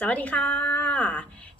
สวัสดีค่ะ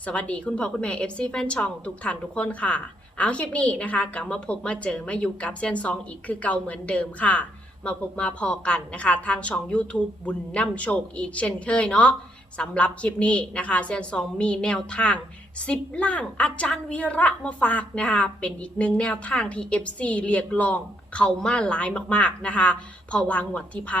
สวัสดีคุณพ่อคุณแม่ FC แฟนช่องทุกท่านทุกคนค่ะ เอาคลิปนี้นะคะกลับมาพบมาเจอมาอยู่กับเซียนซองอีกคือเก่าเหมือนเดิมค่ะ มาพบมาพอกันนะคะ ทางช่อง YouTube บุญนำโชคอีกเช่นเคยเนาะสำหรับคลิปนี้นะคะเซียนซองมีแนวทาง 10 ล่างอาจารย์วีระมาฝากนะคะเป็นอีกหนึ่งแนวทางที่ FC เรียกร้องเข้ามาหลายมากๆนะคะ พอวางหวดที่ผ่า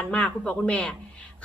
นมาคุณพ่อคุณแม่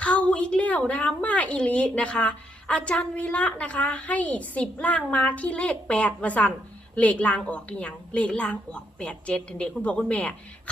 เข้าอีกแล้วนะคะมาอีลีนะคะ อาจารย์วีระนะคะ ให้สิบล่างมาที่เลขแปดวสันเลขล่างออกอยังเลขล่างออกแปดเจ็ดเด็กคุณพ่อคุณแม่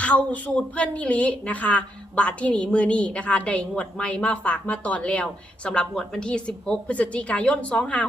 เข้าสูตรเพื่อนนิลินะคะ บาทที่หนีมือนี่นะคะ ได้งวดใหม่มาฝากมาตอนแล้วสำหรับงวดวันที่ 16 พฤศจิกายน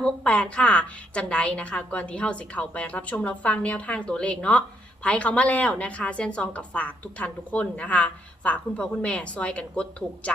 2568 ค่ะ จังใดนะคะ ก่อนที่เฮาสิเข้าไปรับชมรับฟังแนวทางตัวเลขเนาะ ไพ่เขามาแล้วนะคะเส้นซองกับฝากทุกท่านทุกคนนะคะ ฝากคุณพ่อคุณแม่ซอยกันกดถูกใจ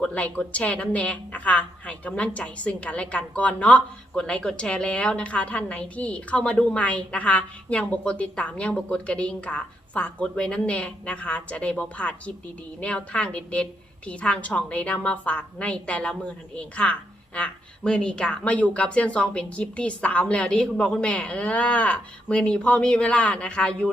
กดไลค์กดแชร์น้ำแน่นะคะ ให้กำลังใจซึ่งกันและกันก่อนเนาะกดไลค์กดแชร์แล้วนะคะ ท่านไหนที่เข้ามาดูใหม่นะคะ ยังบกดติดตามยังบกดกระดิ่งกะฝากกดไว้น้ำแน่นะคะ จะได้บ่พลาดคลิปดีๆ แนวทางเด็ดๆที่ทางช่องได้นำมาฝากในแต่ละมือนั่นเองค่ะ อะมือนี้กะมาอยู่กับเซียนซองเป็นคลิปที่ 3 แล้วดิคุณบอกคุณแม่เออมือนี้พ่อมีเวลานะคะอยู่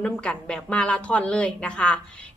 น้ำกันแบบมาราธอนเลยนะคะ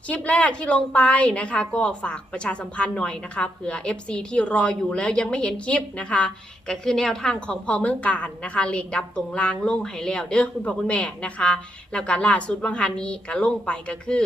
คลิปแรกที่ลงไปนะคะ ก็ฝากประชาสัมพันธ์หน่อยนะคะเผื่อ FC ที่รออยู่แล้วยังไม่เห็นคลิปนะคะ ก็คือแนวทางของพ่อเมืองการนะคะเลขดับตรงล่างลงให้แล้วเด้อคุณพ่อคุณแม่นะคะ แล้วก็ล่าสุดวังหันนี้ก็ลงไปก็คือ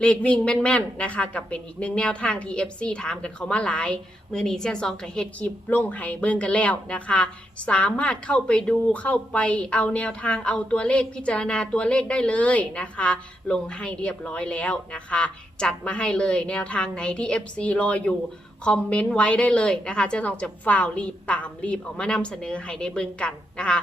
เลขวิ่งแม่นๆนะคะกับเป็นอีกหนึ่งแนวทางที่ FC ถามกันเขามาหลายเมื่อนี้เส้นซองกับเฮ็ดคลิปลงให้เบิ่งกันแล้วนะคะ สามารถเข้าไปดูเข้าไปเอาแนวทางเอาตัวเลขพิจารณาตัวเลขได้เลยนะคะ ลงให้เรียบร้อยแล้วนะคะ จัดมาให้เลยแนวทางไหนที่ FC รออยู่คอมเมนต์ไว้ได้เลยนะคะเจะต้องจะฝ่าวรีบตามรีบออกมานำเสนอให้ได้เบิ่งกันนะคะ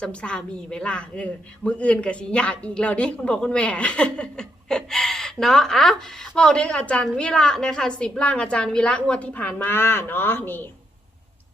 สำซามีเวลาเออมืออื่นกับสิอยากอีกแล้วดิคุณบอกคุณแม่ เนาะอะบอกถึงอาจารย์วิระนะคะสิบล่างอาจารย์วิระงวดที่ผ่านมาเนาะนี่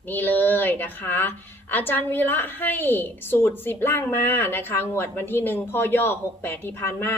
นี่เลยนะคะ อาจารย์วีระให้สูตรสิบล่างมานะคะ งวดวันที่หนึ่งพ่อย่อหกแปดที่ผ่านมา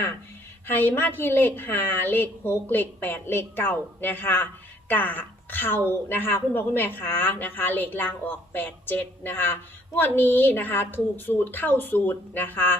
ให้มาที่เลขหาเลขหกเลขแปดเลขเก่านะคะกะ เข่านะคะ คุณพ่อคุณแม่คะนะคะเลขล่างออกแปดเจ็ดนะคะงวดนี้นะคะถูกสูตรเข้าสูตรนะคะ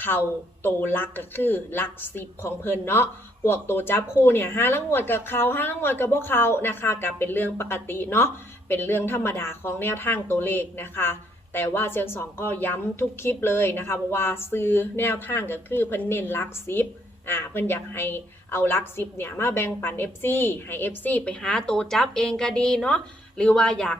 เข่าโตลักก็คือลักสิบของเพิ่นเนาะพวกโตจับคู่เนี่ยห้าละงวดกับเขาห้าละงวดกับพวกเขานะคะกับเป็นเรื่องปกติเนาะเป็นเรื่องธรรมดาของแนวทางตัวเลขนะคะแต่ว่าเซียนสองก็ย้ำทุกคลิปเลยนะคะเพราะว่าซื้อแนวทางก็คือเพิ่นเน้นลักซิปอ่าเพิ่นอยากให้ เอาลักซิปเนี่ยมาแบ่งปัน FC ให้ FC ไปหาโตจับเองก็ดีเนาะหรือว่าอยาก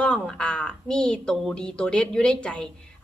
ล่องอ่ามีตัวดีโตเด็ดอยู่ในใจ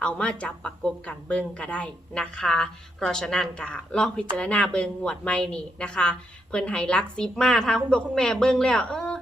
เอามาจับประกบกันเบิ่งก็ได้นะคะ เพราะฉะนั้นก็ลองพิจารณาเบิ่งงวดใหม่นี่นะคะ เพิ่นให้ลักซิปมาถ้าคุณบอกคุณแม่เบิ่งแล้ว เออ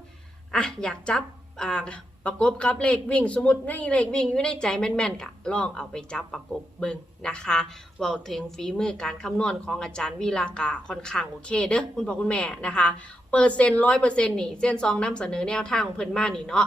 อะอยากจับอ่า ประกบกับเลขวิ่ง สมมติในเลขวิ่งอยู่ในใจแม่นๆกะลองเอาไปจับประกบเบิ่งนะคะเว้าถึงฝีมือการคำนวณของอาจารย์วีลากาค่อนข้างโอเคเด้อคุณพ่อคุณแม่นะคะ เปอร์เซ็นต์ร้อยเปอร์เซ็นต์นี่เส้นซองนำเสนอแนวทางของเพิ่นมานี่เนาะ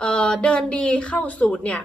เเดินดีเข้าสูตรเนี่ย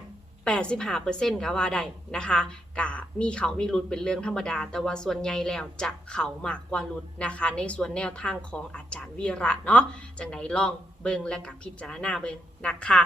85%ก็ว่าได้นะคะกะมีเขามีรุดเป็นเรื่องธรรมดา แต่ว่าส่วนใหญ่แล้วจะเขามากกว่ารุดนะคะ ในส่วนแนวทางของอาจารย์วีระเนาะจังไดลองเบิงและกับพิจารณาเบิงนะคะ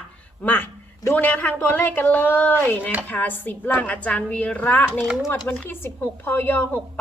มาดูแนวทางตัวเลขกันเลยนะคะสิบล่างอาจารย์วีระในงวดวันที่ 16พย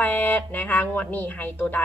68 นะคะ งวดนี้ให้ตัวใด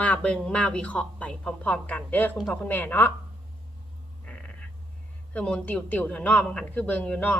มาเบิงมาวิเคราะห์ไปพร้อม ๆ กันเด้อคุณพ่อคุณแม่เนาะอ่าคือมุนติวติวเถอะนอบางหันคือเบิงอยู่นอ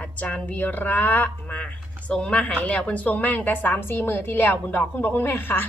อาจารย์วีระมาส่งมาหายแล้วเพิ่นส่งมาตั้งแต่สามสี่มือที่แล้วบุญดอกคุณพ่อคุณแม่ค่ะ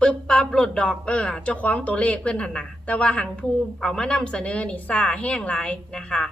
ปึ๊บปั๊บลดดอกเออเจ้าของตัวเลขเพื่อนหันนะแต่ว่าหังผู้เอามานำเสนอนี่ซ่าแห้งหลายนะคะ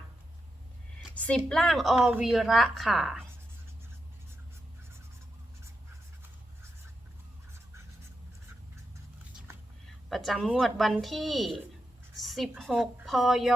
สิบล่างอวีระค่ะประจำงวดวันที่ 16 พย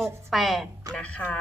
68 นะคะ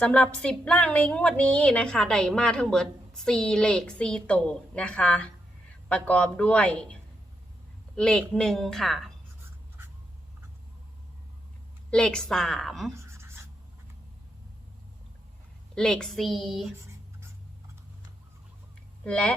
สำหรับ 10 ล่างในงวดนี้นะคะได้มาทั้งเบิด4เลข4โตนะคะ ประกอบด้วยเลขหนึ่งค่ะ เลขสามเลขสี่และ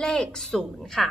เลขศูนย์ค่ะ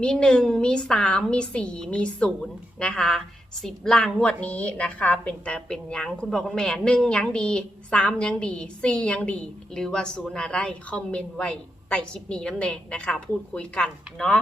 มี1มี3มี4มี0นะคะ 10ล่างงวดนี้นะคะ เป็นแต่เป็นยังคุณพ่อคุณแม่หนึ่งยังดี3ยังดี4ยังดี หรือว่าศูนย์อะไรคอมเมนต์ไว้ใต้คลิปนี้น้ำแน่นะคะ พูดคุยกันเนาะ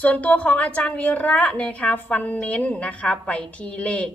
ส่วนตัวของอาจารย์วีระนะคะฟันเน้นนะคะไปที่เลข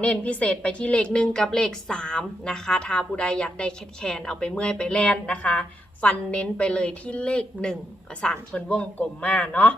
เน้นพิเศษไปที่เลขหนึ่งกับเลข 3 นะคะถ้าผู้ใดอยากได้แคน เอาไปเมื่อยไปแล่นนะคะ ฟันเน้นไปเลยที่เลข1ประสานเพิ่นวงกลมมาเนาะ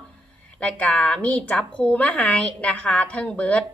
และก็มีจับคู่มาให้นะคะทั้งเบิร์ด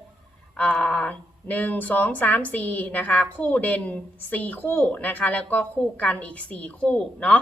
อ่าหนึ่งสองสามสี่นะคะคู่เด่น4คู่นะคะแล้วก็คู่กันอีก4คู่เนาะ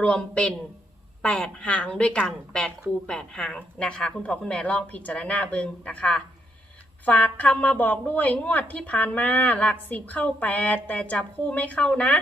รวมเป็น8หางด้วยกัน8คู่8หางนะคะคุณพ่อคุณแม่ลองพิจารณาเบิงนะคะฝากคำมาบอกด้วยงวดที่ผ่านมาหลักสิบเข้า8แต่จับคู่ไม่เข้านะ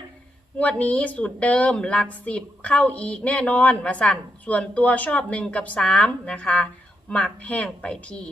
งวดนี้สูตรเดิมหลักสิบเข้าอีกแน่นอนมาสั่นส่วนตัวชอบ 1 กับ 3 นะคะหมักแห้งไปที่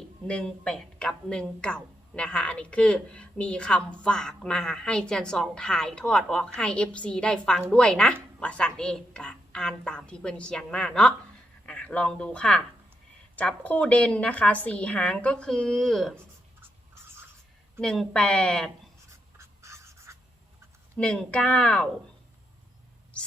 18 กับ1เก่านะคะ อันนี้คือมีคำฝากมาให้เจนสองถ่ายทอดออกให้ FC ได้ฟังด้วยนะว่าสั่นเองกะอ่านตามที่เพื่อนเขียนมาเนาะอะลองดูค่ะ จับคู่เด่นนะคะสี่หางก็คือหนึ่งแปดหนึ่งเก้า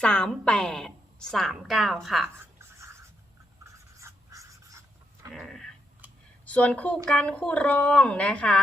สามแปดสามเก้าค่ะ ส่วนคู่กันคู่รองนะคะ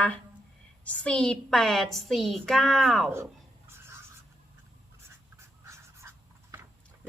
สี่แปดสี่เก้า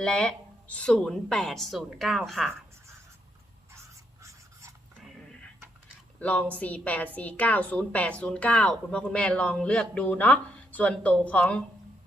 และศูนย์แปดศูนย์เก้าค่ะ ลอง 4 8 4 9 0 8 0 9 คุณพ่อคุณแม่ลองเลือกดูเนาะ ส่วนโตวของ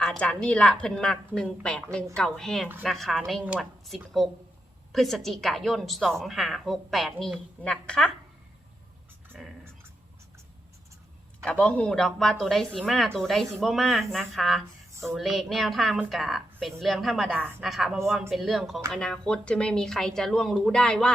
อาจารย์วีละเพิ่นมัก 1 8 1เก่าแห้งนะคะ ในงวด 16 พฤศจิกายน 2 5 6 8 นี้นะคะกับบ่หูดอกว่าตัวใดสีมาตัวใดสีบ่มานะคะ ตัวเลขแนวทางมันก็เป็นเรื่องธรรมดานะคะ เพราะว่ามันเป็นเรื่องของอนาคตที่ไม่มีใครจะล่วงรู้ได้ว่า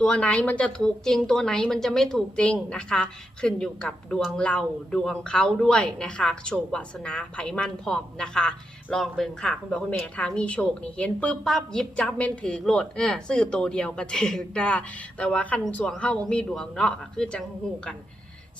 ตัวไหนมันจะถูกจริง ตัวไหนมันจะไม่ถูกจริงนะคะ ขึ้นอยู่กับดวงเราดวงเขาด้วยนะคะ โชควาสนาไผมันพร้อมนะคะ ลองเบิ่งค่ะ คุณพ่อคุณแม่ถ้ามีโชคนี่เห็นปึ๊บปั๊บยิบจับแม่นถือโหลดเออซื้อตัวเดียวก็ถือได้แต่ว่าคันสวงเฮาบ่มีดวงเนาะคือจังหูกัน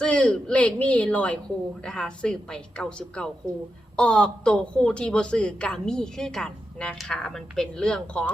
ซื้อเลขมีลอยคูนะคะซื้อไป99คู ออกตัวคู่ที่บ่ซื้อกามีคือกันนะคะ มันเป็นเรื่องของ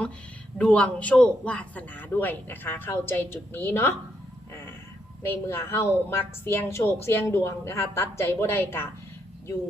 ดวงโชควาสนาด้วยนะคะ เข้าใจจุดนี้เนาะในเมื่อเฮามักเสี่ยงโชคเสี่ยงดวงนะคะ ตัดใจบ่ได้กะอยู่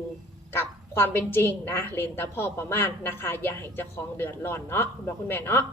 กับความเป็นจริงนะเล่นแต่พ่อประมาณนะคะ อย่าให้เจ้าของเดือดร้อนเนาะคุณพ่อคุณแม่เนาะ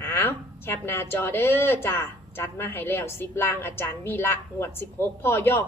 อ้าวแคปหน้าจอเด้อจ้าจัดมาให้แล้ว10ล่างอาจารย์วีละงวด 16 พ่อย่อ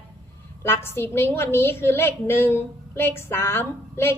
68 หลัก10ในงวดนี้คือเลข 1 เลข 3 เลข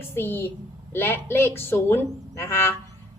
4 และเลข0นะคะ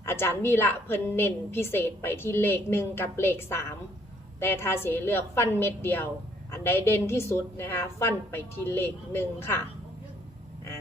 อาจารย์วีละเพิ่นเน้นพิเศษไปที่เลข 1 กับเลข 3 แต่ถ้าเสียเลือกฟันเม็ดเดียว อันใดเด่นที่สุดนะคะ ฟันไปที่เลข 1 ค่ะอ่า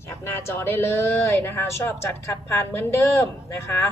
แคปหน้าจอได้เลยนะคะ ชอบจัดคัดผ่านเหมือนเดิมนะคะ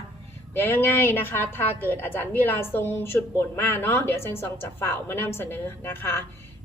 เดี๋ยวยังไงนะคะ ถ้าเกิดอาจารย์วิลาทรงชุดบนมาเนาะ เดี๋ยวเซนซองจะฝ่ามานำเสนอนะคะ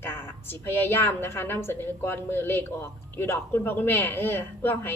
กะสิพยายามนะคะนำเสนอก่อนมือเลขออก อยู่ดอกคุณพ่อคุณแม่เออเพื่อให้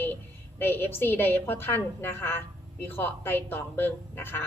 ได้ FC ได้พ่อท่านนะคะ วิเคราะห์ไต่ตองเบิงนะคะ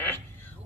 อะ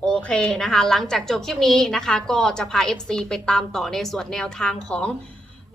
โอเคนะคะ หลังจากจบคลิปนี้นะคะ ก็จะพา FC ไปตามต่อในส่วนแนวทางของ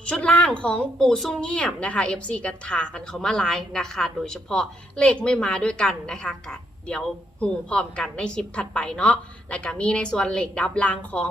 ชุดล่างของปูซุ่มเงียบนะคะ FC กระถากันเขามาไลฟ์นะคะ โดยเฉพาะเลขไม่มาด้วยกันนะคะกะเดี๋ยวหูพร้อมกันในคลิปถัดไปเนาะแล้วก็มีในส่วนเหล็กดับล่างของ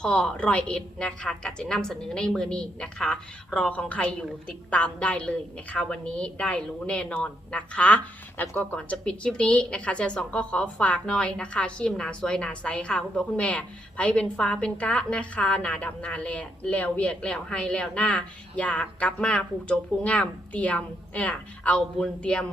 พ่อรอยเอ็ดนะคะก็จะนำเสนอในมือนี้นะคะ รอของใครอยู่ติดตามได้เลยนะคะ วันนี้ได้รู้แน่นอนนะคะ แล้วก็ก่อนจะปิดคลิปนี้นะคะเจสองก็ขอฝากหน่อยนะคะครีมหนาสวยหนาใสค่ะคุณพ่อคุณแม่ไผเป็นฟ้าเป็นกะนะคะหนาดำหนาแลแล้วเวียกแล้วให้แล้วหน้า อยากกลับมาผู้โจบผู้งามเตรียมเออเอาบุญเตรียม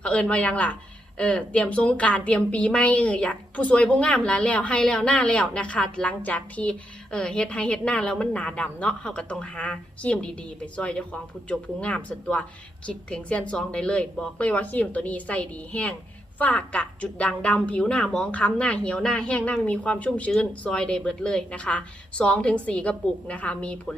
เขาเอินว่ายังล่ะ เออเตรียมสงการเตรียมปีใหม่เอออยากผู้สวยผู้งามแล้วแล้วให้แล้วหน้าแล้วนะคะ หลังจากที่เออเฮ็ดให้เฮ็ดหน้าแล้วมันหนาดำเนาะเฮาก็ต้องหาครีมดีๆ ไปซอยเจ้าของผู้จบผู้งามส่วนตัวคิดถึงเส้นซองได้เลย บอกเลยว่าครีมตัวนี้ใส่ดีแห้งฝ้ากะจุดด่างดำผิวหน้ามองค้ำหน้าเหี่ยวหน้าแห้งหน้ามีความชุ่มชื้น ซอยได้เบิดเลยนะคะ2ถึง4กระปุกนะคะ มีผล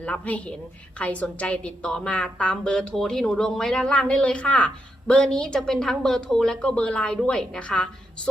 ลัพธ์ให้เห็น ใครสนใจติดต่อมาตามเบอร์โทรที่หนูลงไว้ด้านล่างได้เลยค่ะ เบอร์นี้จะเป็นทั้งเบอร์โทรและก็เบอร์ไลน์ด้วยนะคะ 0940292674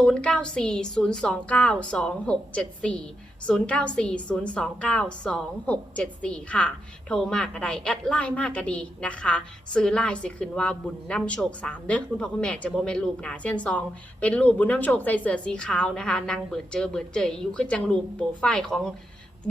0940292674 ค่ะ โทรมากก็ได้แอดไลน์มากก็ดีนะคะ ซื้อไลน์สิขึ้นว่าบุญน้ำโชค 3 เด้อคุณพ่อคุณแม่จะโมเมนรูปหนาเส้นซอง เป็นรูปบุญน้ำโชคใส่เสื้อสีขาวนะคะนางเบิดเจอเบิดเจออยู่คือจังรูปโปรไฟล์ของ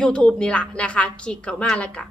YouTube นี่ละนะคะ คลิกเข้ามาแล้วก็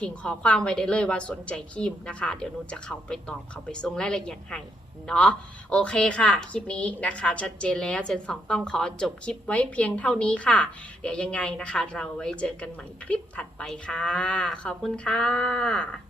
ทิ้งขอความไว้ได้เลยว่าสนใจคิมนะคะ เดี๋ยวนูจะเข้าไปตอบเข้าไปส่งรายละเอียดให้เนาะโอเคค่ะ คลิปนี้นะคะ ชัดเจนแล้วเจนสองต้องขอจบคลิปไว้เพียงเท่านี้ค่ะ เดี๋ยวยังไงนะคะ เราไว้เจอกันใหม่คลิปถัดไปค่ะ ขอบคุณค่ะ